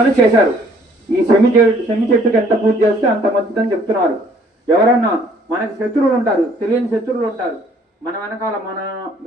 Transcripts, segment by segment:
కాలంలోనే చేశారు. ఈ సెమి సెమి చెట్టుకి ఎంత పూజ చేస్తే అంత మంచిదని చెప్తున్నారు. ఎవరన్నా మనకి శత్రువులు ఉంటారు తెలియని శత్రువులు ఉంటారు. మన వెనకాల మన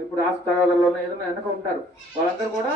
ఇప్పుడు ఆస్థానాలలో ఏదైనా వెనక ఉంటారు. వాళ్ళందరూ కూడా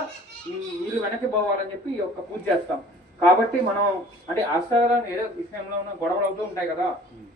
ఈ వీళ్ళు వెనక్కి పోవాలని చెప్పి ఈ యొక్క పూజ చేస్తాం. కాబట్టి మనం అంటే ఆస్థానాలు ఏదో విషయంలో ఉన్న గొడవలు అవుతూ ఉంటాయి కదా.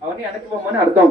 అవన్నీ వెనక్కి పోమని అర్థం.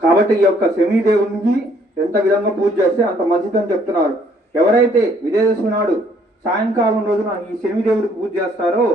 కాబట్టి ఈ యొక్క శమీ దేవునికి ఎంత విధంగా పూజ చేస్తే అంత మంచిదని చెప్తున్నారు. ఎవరైతే విజయదశమి నాడు సాయంకాలం రోజున ఈ శమిదేవుడికి పూజ చేస్తారో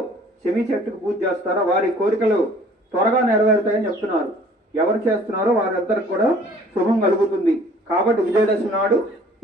శమి చెట్టుకు పూజ చేస్తారో వారి కోరికలు త్వరగా నెరవేరుతాయని చెప్తున్నారు. ఎవరు చేస్తున్నారో వారందరికి కూడా శుభం కలుగుతుంది. కాబట్టి విజయదశమి నాడు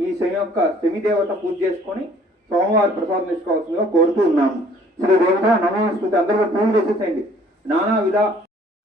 ఈ శని యొక్క శమిదేవత పూజ చేసుకొని సోమవారం ప్రసాదం తీసుకోవాల్సిందిగా కోరుతూ ఉన్నాము. శ్రీ దేవత నమస్తే అందరూ పూజ చేసేసేయండి. నానా విధ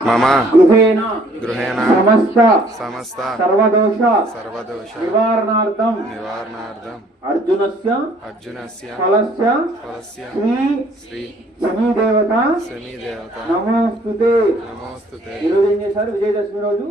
మమ? గృహేణ గృహేణ సమస్త సమస్త సర్వదోష సర్వదోష నివారణార్థం నివారణార్థం అర్జునస్య అర్జునస్య ఫలస్య ఫలస్య శ్రీ శ్రీ శమీ దేవత శమీ దేవత నమోస్తుతే. నమోస్తుతే. ఈరోజు ఏం చేశారు? విజయదశమి రోజు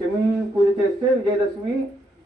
శమి పూజ చేస్తే విజయదశమి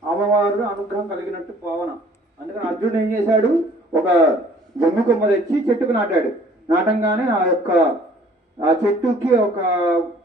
అమ్మవారు అనుగ్రహం కలిగినట్టు భావన. అందుకని అర్జునుడు ఏం చేశాడు? ఒక జమ్మి కొమ్మ తెచ్చి చెట్టుకు నాటాడు. నాటంగానే ఆ యొక్క ఆ చెట్టుకి ఒక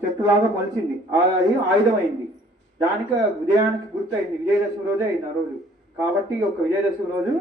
చెట్టులాగా మొలిచింది. అది ఆయుధమైంది. దానికి విజయానికి గుర్తయింది. విజయదశమి రోజే అయింది ఆ రోజు. కాబట్టి ఒక విజయదశమి రోజు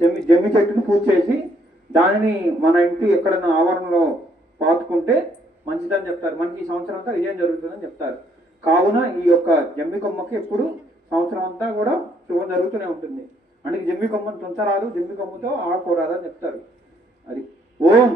జమ్మి జమ్మి చెట్టును పూజ చేసి దానిని మన ఇంటి ఎక్కడన్నా ఆవరణలో పాతుకుంటే మంచిదని చెప్తారు. మనకి ఈ సంవత్సరం అంతా విజయం జరుగుతుందని చెప్తారు. కావున ఈ యొక్క జమ్మి కొమ్మకి ఎప్పుడు సంవత్సరం అంతా కూడా శుభం జరుగుతూనే ఉంటుంది. అందుకే జమ్మి కొమ్మను తుంచరాదు జమ్మి కొమ్మతో ఆడుకోరాదు అని చెప్తారు. అది ఓం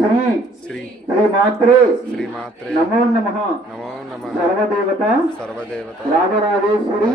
శ్రీ శ్రీ శ్రీ మాత్రే శ్రీమాత్రే నమో నమ నమో నమ సర్వదేవత సర్వదేవత రాజరాజేశ్వరి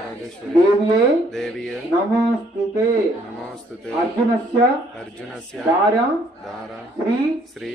రాజేశ్వరి దేవియే దేవియే నమోస్తుతే నమోస్తుతే అర్జునస్య అర్జునస్య దార దార శ్రీ శ్రీ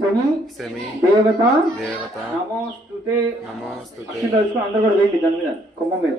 శని శమి దేవత దేవత నమోస్తుతే నమోస్తుతే అక్షి అందరూ కూడా వేయండి దాని మీద కొమ్మ మీద.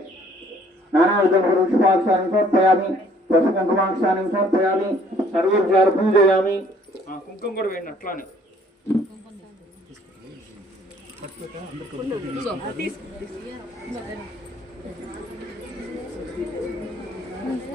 నానా విధంగా వృక్షపాక్షాన్ని సమర్పయామి పశు కుంకుమాక్షాన్ని సమర్పయామి సర్వోపచార పూజయామి. కుంకుమ కూడా వేయండి అట్లానే.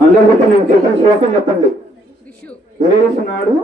అందరు కూడా నేను చెప్పిన శ్లోకం చెప్పండి. నాడు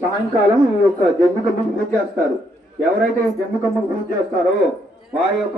సాయంకాలం ఈ యొక్క జమ్మి కొమ్మకు పూజ చేస్తారు. ఎవరైతే ఈ జమ్మి కొమ్మకు పూజ చేస్తారో వారి యొక్క